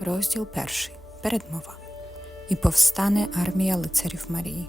Розділ перший. Передмова. І повстане армія лицарів Марії.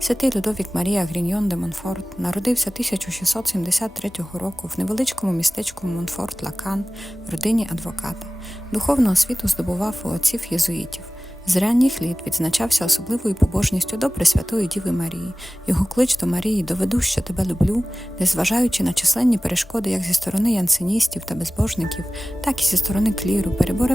Святий Людовік Марія Гріньйон де Монфорт народився 1673 року в невеличкому містечку Монфорт Лакан в родині адвоката. Духовну освіту здобував у отців єзуїтів. З ранніх літ відзначався особливою побожністю до Пресвятої Діви Марії. Його клич до Марії доведу, що тебе люблю, незважаючи на численні перешкоди як зі сторони янсеністів та безбожників, так і зі сторони кліру, переборе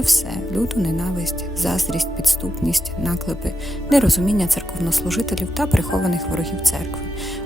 все люту ненависть, заздрість, підступність, наклепи, нерозуміння церковнослужителів та прихованих ворогів церкви.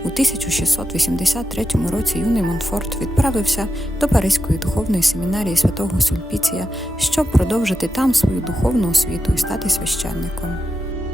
У 1683 році юний Монфорт відправився до Паризької духовної семінарії святого Сульпіція, щоб продовжити там свою духовну освіту і стати священником.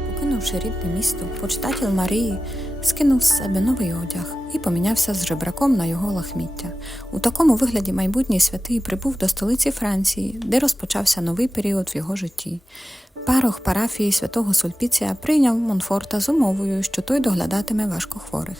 Покинувши рідне місто, почитатель Марії скинув з себе новий одяг і помінявся з жебраком на його лахміття. У такому вигляді майбутній святий прибув до столиці Франції, де розпочався новий період в його житті. Парох парафії святого Сульпіція прийняв Монфорта з умовою, що той доглядатиме важкохворих.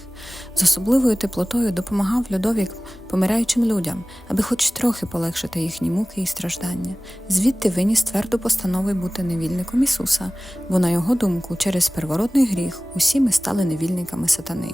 З особливою теплотою допомагав Людовік помираючим людям, аби хоч трохи полегшити їхні муки і страждання. Звідти виніс тверду постанови бути невільником Ісуса, бо, на його думку, через первородний гріх усі ми стали невільниками сатани.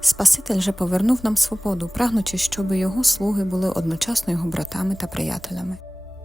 Спаситель же повернув нам свободу, прагнучи, щоб його слуги були одночасно його братами та приятелями.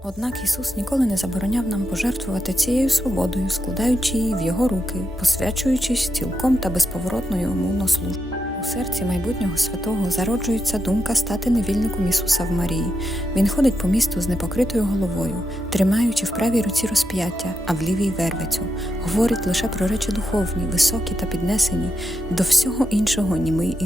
Однак Ісус ніколи не забороняв нам пожертвувати цією свободою, складаючи її в Його руки, посвячуючись цілком та безповоротно йому на службу. У серці майбутнього святого зароджується думка стати невільником Ісуса в Марії. Він ходить по місту з непокритою головою, тримаючи в правій руці розп'яття, а в лівій вервицю. Говорить лише про речі духовні, високі та піднесені, до всього іншого німий і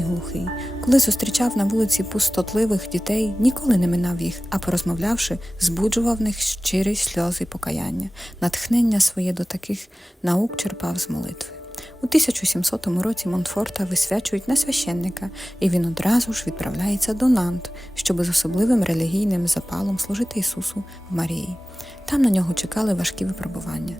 глухий. Коли зустрічав на вулиці пустотливих дітей, ніколи не минав їх, а порозмовлявши, збуджував в них щирі сльози покаяння, натхнення своє до таких наук черпав з молитви. У 1700 році Монфорта висвячують на священника, і він одразу ж відправляється до Нант, щоб з особливим релігійним запалом служити Ісусу в Марії. Там на нього чекали важкі випробування.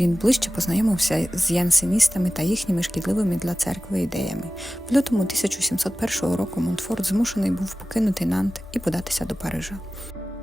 Він ближче познайомився з янсеністами та їхніми шкідливими для церкви ідеями. В лютому 1701 року Монфорт змушений був покинути Нант і податися до Парижа.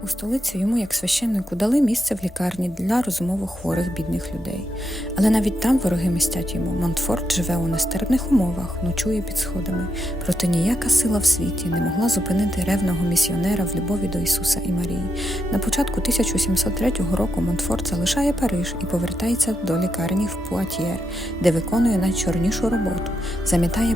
У столиці йому, як священнику, дали місце в лікарні для розумово хворих бідних людей. Але навіть там вороги мстять йому. Монтфорт живе у нестерпних умовах, ночує під сходами. Проте ніяка сила в світі не могла зупинити ревного місіонера в любові до Ісуса і Марії. На початку 1703 року Монтфорт залишає Париж і повертається до лікарні в Пуатьєр, де виконує найчорнішу роботу, замітає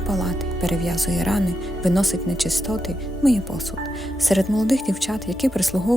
палати, перев'язує рани, виносить нечистоти, миє посуд. Серед молодих дівчат, які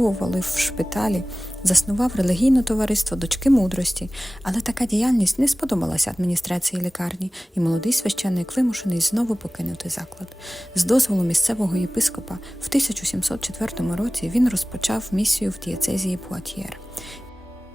прислуговували в шпиталі, заснував релігійне товариство дочки мудрості, але така діяльність не сподобалася адміністрації лікарні, і молодий священник вимушений знову покинути заклад. З дозволу місцевого єпископа в 1704 році він розпочав місію в дієцезії Пуатьєр.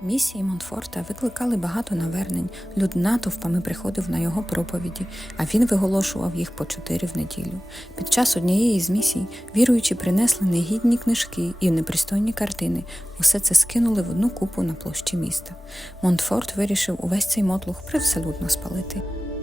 Місії Монфорта викликали багато навернень, люд натовпами приходив на його проповіді, а він виголошував їх по чотири в неділю. Під час однієї з місій віруючі принесли негідні книжки і непристойні картини. Усе це скинули в одну купу на площі міста. Монтфорт вирішив увесь цей мотлух привселюдно спалити.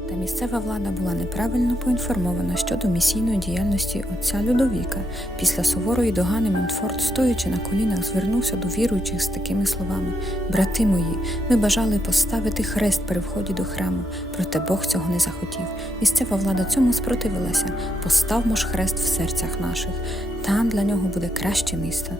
Та місцева влада була неправильно поінформована щодо місійної діяльності отця Людовіка. Після суворої догани Монтфорт, стоячи на колінах, звернувся до віруючих з такими словами: Брати мої, ми бажали поставити хрест при вході до храму, проте Бог цього не захотів. Місцева влада цьому спротивилася. Поставмо ж хрест в серцях наших. Там для нього буде краще місто,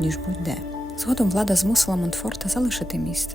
ніж будь-де. Згодом влада змусила Монтфорта залишити місто.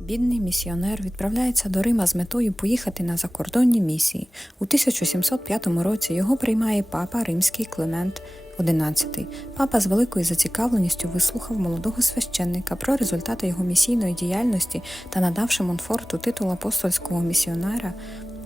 Бідний місіонер відправляється до Рима з метою поїхати на закордонні місії. У 1705 році його приймає папа римський Климент XI. Папа з великою зацікавленістю вислухав молодого священника про результати його місійної діяльності та, надавши Монфорту титул апостольського місіонера,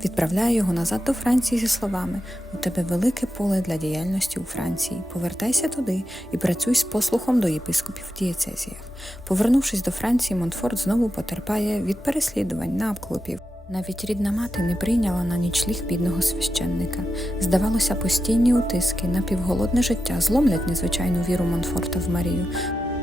відправляє його назад до Франції зі словами: У тебе велике поле для діяльності у Франції. Повертайся туди і працюй з послухом до єпископів в дієцезіях. Повернувшись до Франції, Монтфорт знову потерпає від переслідувань навклопів. Навіть рідна мати не прийняла на нічліг бідного священника. Здавалося, постійні утиски, напівголодне життя зломлять незвичайну віру Монфорта в Марію.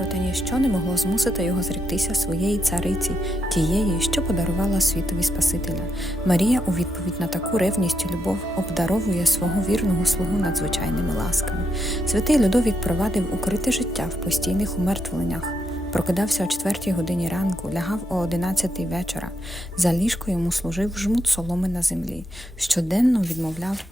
Проте ніщо не могло змусити його зректися своєї цариці, тієї, що подарувала світові Спасителя. Марія у відповідь на таку ревність і любов обдаровує свого вірного слугу надзвичайними ласками. Святий Людовік провадив укрите життя в постійних умертвленнях. Прокидався о четвертій годині ранку, лягав о одинадцятій вечора. За ліжко йому служив жмут соломи на землі. Щоденно відмовляв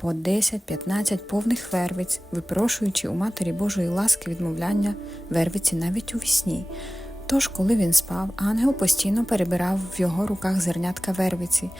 по 10-15 повних вервиць, випрошуючи у Матері Божої ласки відмовляння вервиці навіть у вісні. Тож, коли він спав, ангел постійно перебирав в його руках зернятка вервиці,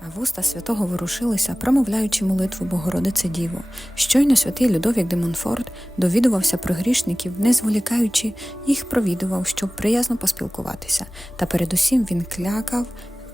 а вуста святого ворушилися, промовляючи молитву Богородице Діво. Щойно святий Людовік де Монфорт довідувався про грішників, не зволікаючи, їх провідував, щоб приязно поспілкуватися. Та передусім він клякав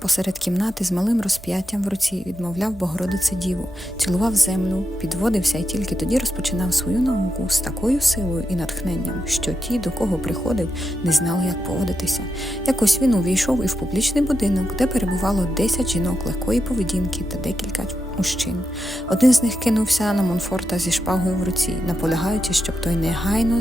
посеред кімнати з малим розп'яттям в руці, відмовляв Богородице Діву, цілував землю, підводився і тільки тоді розпочинав свою науку з такою силою і натхненням, що ті, до кого приходив, не знали, як поводитися. Якось він увійшов і в публічний будинок, де перебувало 10 жінок легкої поведінки та декілька мужчин. Один з них кинувся на Монфорта зі шпагою в руці, наполягаючи, щоб той негайно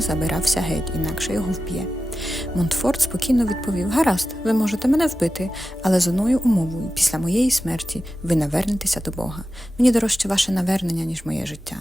забирався геть, інакше його вб'є. Монтфорт спокійно відповів: Гаразд, ви можете мене вбити, але з одною умовою, після моєї смерті ви навернетеся до Бога. Мені дорожче ваше навернення, ніж моє життя.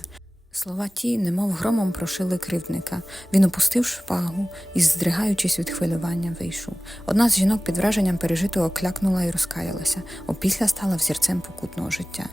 Слова ті, немов громом прошили кривдника. Він опустив шпагу і, здригаючись від хвилювання, вийшов. Одна з жінок під враженням пережитого клякнула і розкаялася, опісля стала взірцем покутного життя.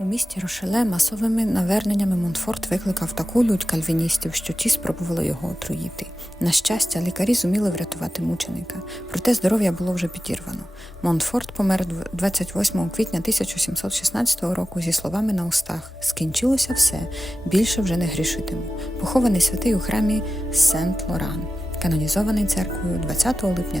У місті Рошеле масовими наверненнями Монфорт викликав таку лють кальвіністів, що ті спробували його отруїти. На щастя, лікарі зуміли врятувати мученика, проте здоров'я було вже підірвано. Монфорт помер 28 квітня 1716 року зі словами на устах: скінчилося все, більше вже не грішитиму. Похований святий у храмі Сент-Лоран канонізований церквою 20 липня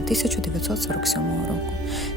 1947 року.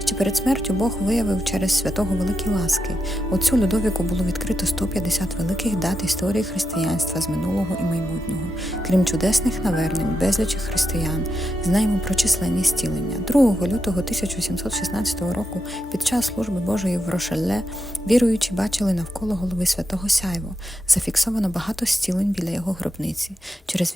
Ще перед смертю Бог виявив через святого великі ласки. Оцю Людовіку було відкрито 150 великих дат історії християнства з минулого і майбутнього. Крім чудесних навернень, безлічі християн, знаємо про численні стілення. 2 лютого 1716 року під час служби Божої в Рошелле віруючі бачили навколо голови святого Сяйво. Зафіксовано багато стілень біля його гробниці. Через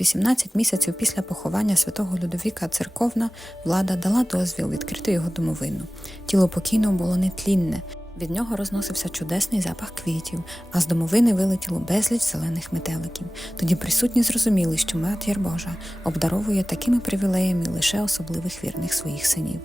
18 місяців після поховання святого Людовіка церковна влада дала дозвіл відкрити його домовину. Тіло покійного було нетлінне. Від нього розносився чудесний запах квітів, а з домовини вилетіло безліч зелених метеликів. Тоді присутні зрозуміли, що матір Божа обдаровує такими привілеями лише особливих вірних своїх синів.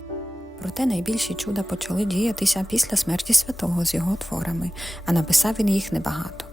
Проте найбільші чуда почали діятися після смерті святого з його творами, а написав він їх небагато.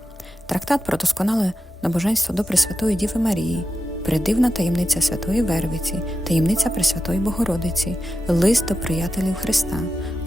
Трактат про досконале набоженство до Пресвятої Діви Марії, Придивна таємниця Святої Вервиці, таємниця Пресвятої Богородиці, лист до приятелів Христа,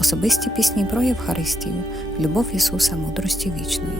особисті пісні про Євхаристію, любов Ісуса, мудрості вічної.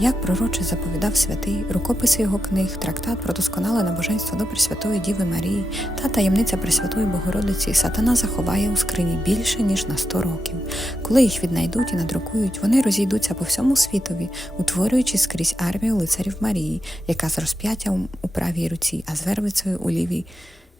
Як пророче заповідав святий, рукописи його книг, трактат про досконале набоженство до Пресвятої Діви Марії та таємниця Пресвятої Богородиці сатана заховає у скрині більше, ніж на сто років. Коли їх віднайдуть і надрукують, вони розійдуться по всьому світові, утворюючи скрізь армію лицарів Марії, яка з розп'яттям у правій руці, а з вервицею у лівій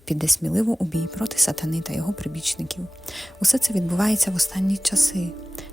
піде сміливо у бій проти сатани та його прибічників. Усе це відбувається в останні часи.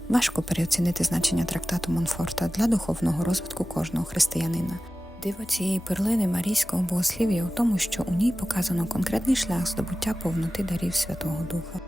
Важко переоцінити значення трактату Монфорта для духовного розвитку кожного християнина. Диво цієї перлини марійського богослів'я у тому, що у ній показано конкретний шлях здобуття повноти дарів Святого Духа.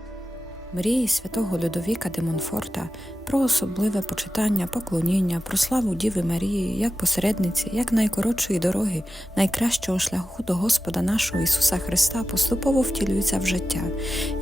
Мрії святого Людовіка де Монфорта про особливе почитання, поклоніння, про славу Діви Марії як посередниці, як найкоротшої дороги, найкращого шляху до Господа нашого Ісуса Христа поступово втілюються в життя,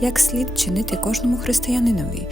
як слід чинити кожному християнинові.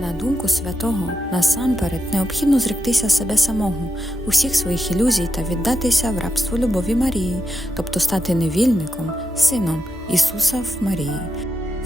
На думку святого, насамперед необхідно зректися себе самого, усіх своїх ілюзій та віддатися в рабство любові Марії, тобто стати невільником, сином Ісуса в Марії.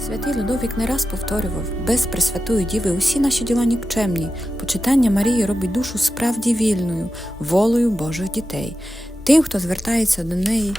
Святий Людовік не раз повторював, без Пресвятої Діви усі наші діла нікчемні. Почитання Марії робить душу справді вільною, волею Божих дітей. Тим, хто звертається до неї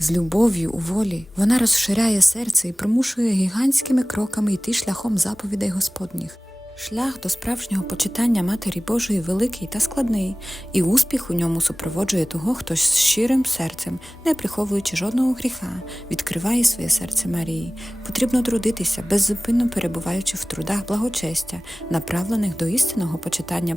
з любов'ю у волі, вона розширяє серце і примушує гігантськими кроками йти шляхом заповідей Господніх. Шлях до справжнього почитання Матері Божої великий та складний, і успіх у ньому супроводжує того, хто з щирим серцем, не приховуючи жодного гріха, відкриває своє серце Марії. Потрібно трудитися, беззупинно перебуваючи в трудах благочестя, направлених до істинного почитання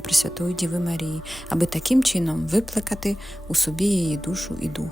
Пресвятої Діви Марії, аби таким чином виплекати у собі її душу і дух.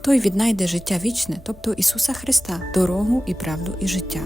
Той віднайде життя вічне, тобто Ісуса Христа, дорогу і правду і життя.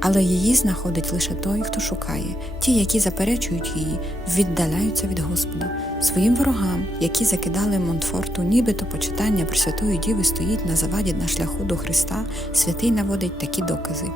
Але її знаходить лише той, хто шукає. Ті, які заперечують її, віддаляються від Господа. Своїм ворогам, які закидали Монтфорту, нібито почитання Пресвятої Діви стоїть на заваді на шляху до Христа, святий наводить такі докази.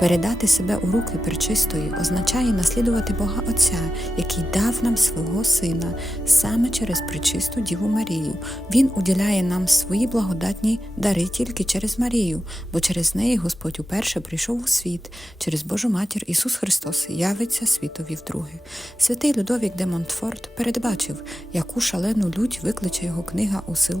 Передати себе у руки пречистої означає наслідувати Бога Отця, який дав нам свого Сина саме через пречисту Діву Марію. Він уділяє нам свої благодатні дари тільки через Марію, бо через неї Господь уперше прийшов у світ, через Божу матір Ісус Христос явиться світові вдруге. Святий Людовік де Монтфорт передбачив, яку шалену лють викличе його книга у сил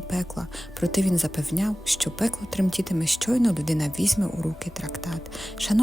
пекла. Проте він запевняв, що пекло тремтітиме щойно людина візьме у руки трактат.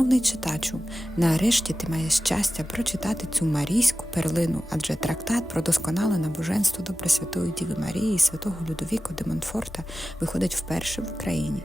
Шановний читачу, нарешті ти маєш щастя прочитати цю марійську перлину, адже трактат про досконалене боженство до Пресвятої Діви Марії і святого Людовіка де Монтфорта виходить вперше в Україні.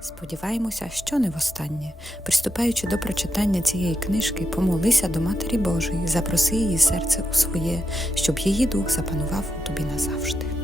Сподіваємося, що не востаннє. Приступаючи до прочитання цієї книжки, помолися до Матері Божої, запроси її серце у своє, щоб її дух запанував у тобі назавжди.